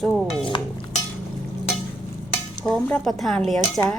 สู้ พร้อมรับประทานแล้วจ้า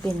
เป็น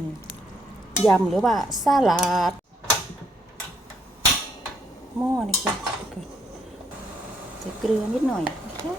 ยำหรือว่าสลัดหม้อนี่ค่ะใส่เกลือนิดหน่อยนะคะ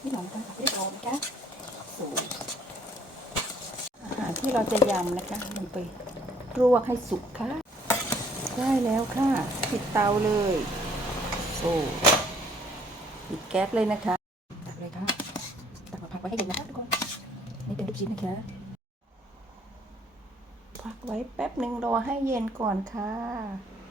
ที่หลังกันเรียบร้อยนะคะสู ที่เราจะยำนะคะลงไปลวกให้สุกค่ะ ได้แล้วค่ะ ปิดเตาเลยโอ้ปิดแก๊สเลยนะคะตักเลยค่ะตักมาพักไว้ให้เย็นนะคะทุกคนนี่เป็นลูกชิ้นนะคะพักไว้แป๊บหนึ่งรอให้เย็นก่อนค่ะ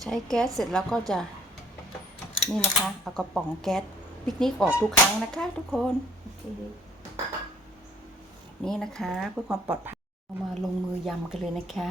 ใช้แก๊สเสร็จแล้วก็จะนี่นะคะ เอากระป๋องแก๊สปิกนิกออกทุกครั้งนะคะทุกคนโอเค นี่นะคะเพื่อความปลอดภัยเรามาลงมือยำกันเลยนะคะ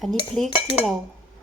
อันนี้พริกที่เรา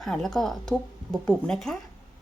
หั่นแล้วก็ทุบบุบๆนะคะ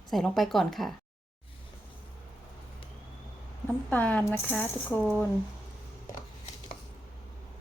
ใส่ลงไปก่อนค่ะ น้ำตาลนะคะทุกคน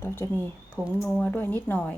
เราจะมีผงนัวด้วยนิดหน่อย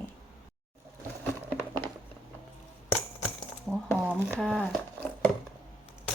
หัวหอมค่ะ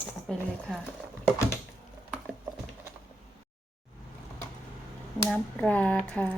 เอาไปเลยค่ะ น้ำปลาค่ะ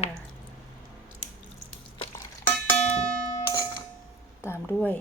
ตามด้วย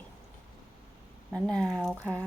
มะนาวค่ะ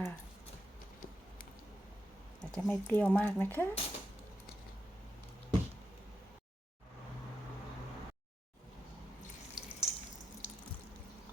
อาจจะไม่เปรี้ยวมากนะคะ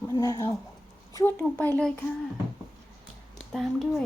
มะนาวชวดลงไปเลยค่ะ ตามด้วย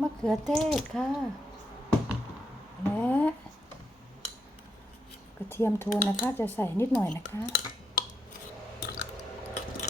มะเขือเทศค่ะและ กระเทียมโทนนะคะจะใส่นิดหน่อยนะคะ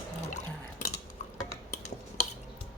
เอาค่ะ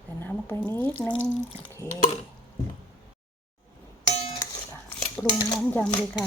ใส่น้ำลงไปนิดนึงโอเคปรุงน้ำยำเลยค่ะ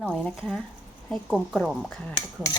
หน่อยนะคะ ให้กลมกล่อมค่ะทุกคน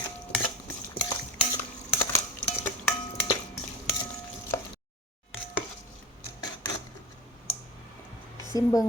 ซิมเบิง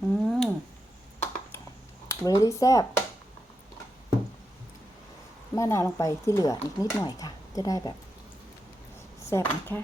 อืมเ e รี่แซบมะนาวลงไปที่เหลืออีกนิดหน่อยค่ะ จะได้แบบแซบนะคะ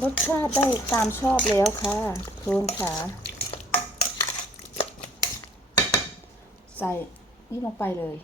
รสชาติได้ตามชอบแล้วค่ะทุกคนค่ะใส่นี่ลงไปเลย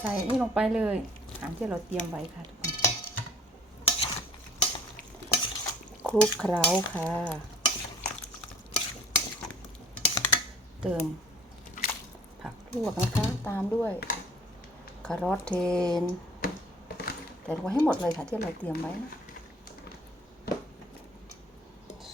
ใส่นี่ลงไปเลยอาหารที่เราเตรียมไว้ค่ะทุกคนคลุกเคล้าค่ะ เติมผักลวกนะคะ ตามด้วย คารอทเทนแต่ลงไว้ให้หมดเลยค่ะที่เราเตรียมไว้นะ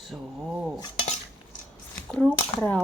โซคลุกเคล้า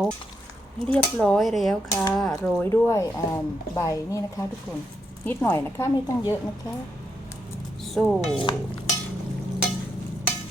เรียบร้อยแล้วค่ะ โรยด้วยแอ่าใบนี่นะคะทุกคน นิดหน่อยนะคะ ไม่ต้องเยอะนะคะโซ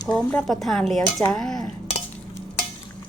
พร้อมรับประทานแล้วจ้า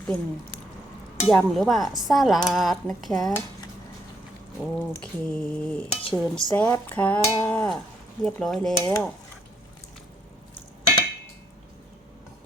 เป็นยำหรือว่าสลัดนะคะ โอเค เชิญแซบค่ะ เรียบร้อยแล้ว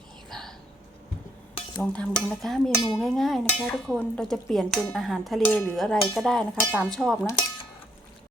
นี่ค่ะลองทำดูนะคะ เมนูง่าย ๆ นะคะ ทุกคนเราจะเปลี่ยนเป็นอาหารทะเลหรืออะไรก็ได้นะคะ ตามชอบนะ